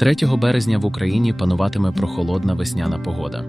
3 березня в Україні пануватиме прохолодна весняна погода.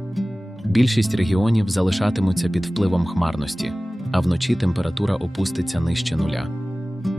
Більшість регіонів залишатимуться під впливом хмарності, а вночі температура опуститься нижче нуля.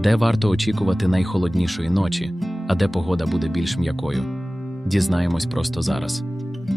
Де варто очікувати найхолоднішої ночі, а де погода буде більш м'якою? Дізнаємось просто зараз.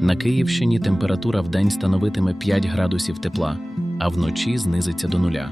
На Київщині температура вдень становитиме 5 градусів тепла, а вночі знизиться до нуля.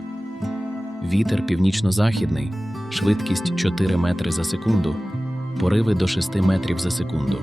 Вітер північно-західний, швидкість 4 метри за секунду, пориви до 6 метрів за секунду.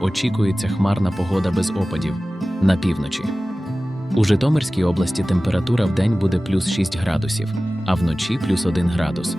Очікується хмарна погода без опадів на півночі. У Житомирській області температура вдень буде плюс 6 градусів, а вночі плюс 1 градус.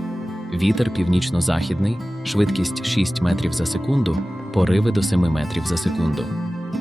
Вітер північно-західний, швидкість 6 метрів за секунду, пориви до 7 метрів за секунду.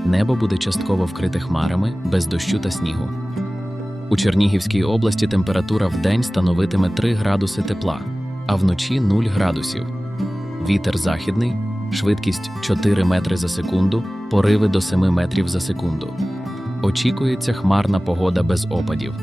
Небо буде частково вкрите хмарами без дощу та снігу. У Чернігівській області температура вдень становитиме 3 градуси тепла, а вночі 0 градусів. Вітер західний, швидкість 4 метри за секунду, пориви до 7 метрів за секунду. Очікується хмарна погода без опадів.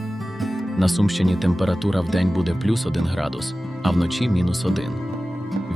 На Сумщині температура вдень буде плюс 1 градус, а вночі мінус 1.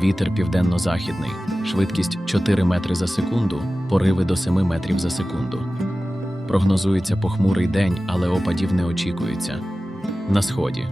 Вітер південно-західний, швидкість 4 метри за секунду, пориви до 7 метрів за секунду. Прогнозується похмурий день, але опадів не очікується. На сході.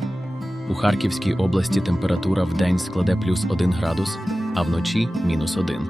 У Харківській області температура вдень складе плюс 1 градус, а вночі мінус 1.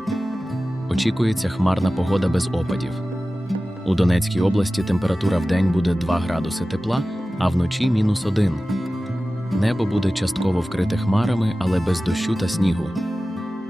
Очікується хмарна погода без опадів. У Донецькій області температура вдень буде 2 градуси тепла, а вночі мінус 1. Небо буде частково вкрите хмарами, але без дощу та снігу.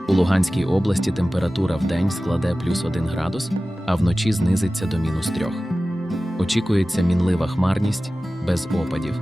У Луганській області температура вдень складе плюс 1 градус, а вночі знизиться до мінус 3. Очікується мінлива хмарність без опадів.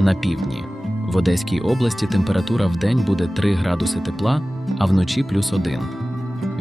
На півдні. В Одеській області температура вдень буде 3 градуси тепла, а вночі плюс 1.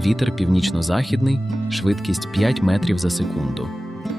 Вітер північно-західний, швидкість 5 метрів за секунду.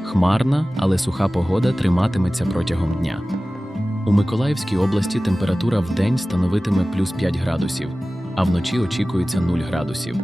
Хмарна, але суха погода триматиметься протягом дня. У Миколаївській області температура вдень становитиме плюс 5 градусів, а вночі очікується 0 градусів.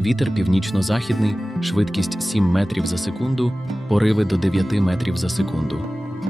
Вітер північно-західний, швидкість 7 метрів за секунду, пориви до 9 метрів за секунду.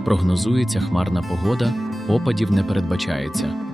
Прогнозується хмарна погода, опадів не передбачається.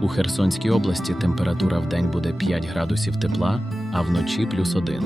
У Херсонській області температура вдень буде 5 градусів тепла, а вночі плюс 1.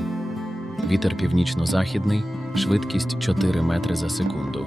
Вітер північно-західний, швидкість 4 метри за секунду.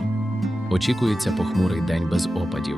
Очікується похмурий день без опадів.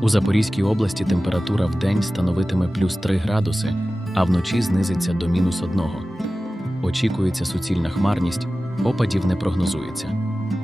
У Запорізькій області температура вдень становитиме плюс 3 градуси, а вночі знизиться до мінус 1. Очікується суцільна хмарність, опадів не прогнозується.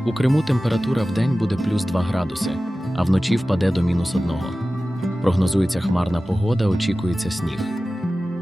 У Криму температура вдень буде плюс 2 градуси, а вночі впаде до мінус 1. Прогнозується хмарна погода, очікується сніг.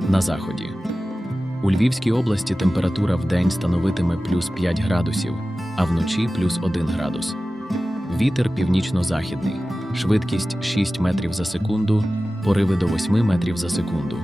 На заході. У Львівській області температура вдень становитиме плюс 5 градусів, а вночі плюс 1 градус. Вітер північно-західний, швидкість 6 метрів за секунду, пориви до 8 метрів за секунду.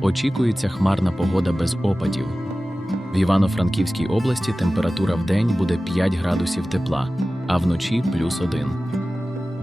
Очікується хмарна погода без опадів. В Івано-Франківській області температура вдень буде 5 градусів тепла, а вночі плюс 1.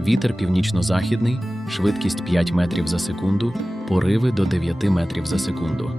Вітер північно-західний, швидкість 5 метрів за секунду, пориви до 9 метрів за секунду.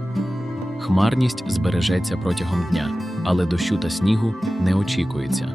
Хмарність збережеться протягом дня, але дощу та снігу не очікується.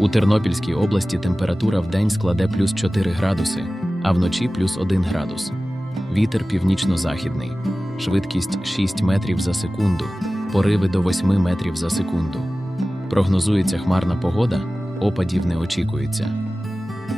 У Тернопільській області температура вдень складе плюс 4 градуси, а вночі плюс 1 градус. Вітер північно-західний, швидкість 6 метрів за секунду, пориви до 8 метрів за секунду. Прогнозується хмарна погода, опадів не очікується.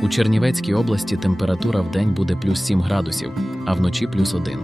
У Чернівецькій області температура вдень буде плюс 7 градусів, а вночі плюс 1.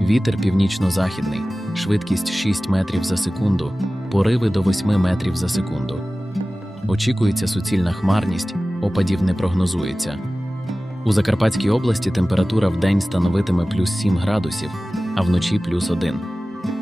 Вітер північно-західний, швидкість 6 метрів за секунду, пориви до 8 метрів за секунду. Очікується суцільна хмарність, опадів не прогнозується. У Закарпатській області температура вдень становитиме плюс 7 градусів, а вночі плюс 1.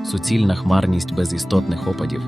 Суцільна хмарність без істотних опадів.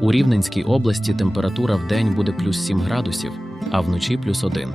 У Рівненській області температура вдень буде плюс 7 градусів, а вночі плюс 1.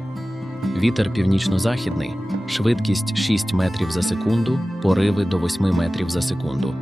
Вітер північно-західний, швидкість 6 метрів за секунду, пориви до 8 метрів за секунду.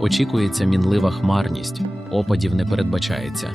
Очікується мінлива хмарність, опадів не передбачається.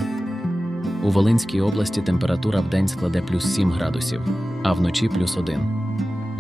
У Волинській області температура вдень складе плюс 7 градусів, а вночі плюс 1.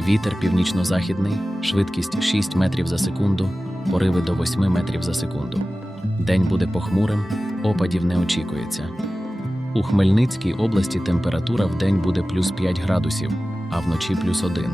Вітер північно-західний, швидкість 6 метрів за секунду, пориви до 8 метрів за секунду. День буде похмурим, опадів не очікується. У Хмельницькій області температура вдень буде плюс 5 градусів, а вночі плюс 1.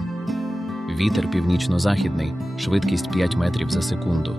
Вітер північно-західний, швидкість 5 метрів за секунду.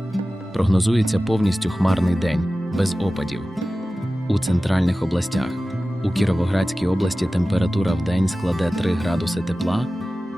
Прогнозується повністю хмарний день без опадів. У центральних областях у Кіровоградській області температура в день складе 3 градуси тепла,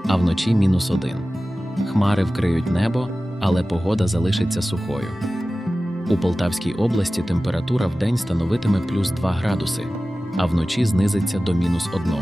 а вночі мінус 1. Хмари вкриють небо, але погода залишиться сухою. У Полтавській області температура в день становитиме плюс 2 градуси, а вночі знизиться до мінус 1.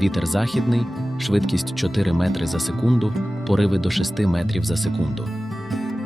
Вітер західний, швидкість 4 метри за секунду, пориви до 6 метрів за секунду.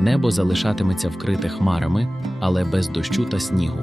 Небо залишатиметься вкрите хмарами, але без дощу та снігу.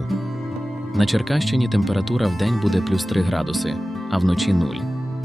На Черкащині температура в день буде плюс 3 градуси, а вночі 0.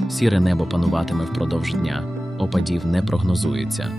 Сіре небо пануватиме впродовж дня, опадів не прогнозується.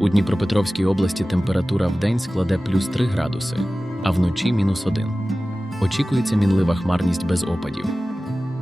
У Дніпропетровській області температура в день складе плюс 3 градуси, а вночі мінус 1. Очікується мінлива хмарність без опадів.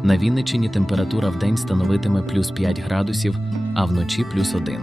На Вінниччині температура в день становитиме плюс 5 градусів, а вночі плюс 1.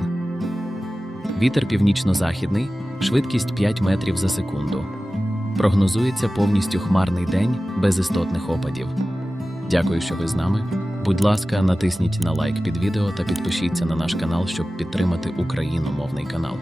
Вітер північно-західний, швидкість 5 метрів за секунду. Прогнозується повністю хмарний день без істотних опадів. Дякую, що ви з нами. Будь ласка, натисніть на лайк під відео та підпишіться на наш канал, щоб підтримати україномовний канал.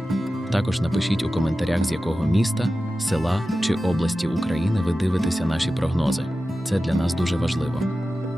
Також напишіть у коментарях, з якого міста, села чи області України ви дивитеся наші прогнози. Це для нас дуже важливо.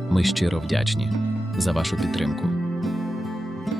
Ми щиро вдячні за вашу підтримку.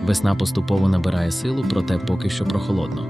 Весна поступово набирає силу, проте поки що прохолодно.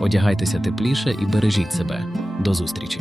Одягайтеся тепліше і бережіть себе. До зустрічі!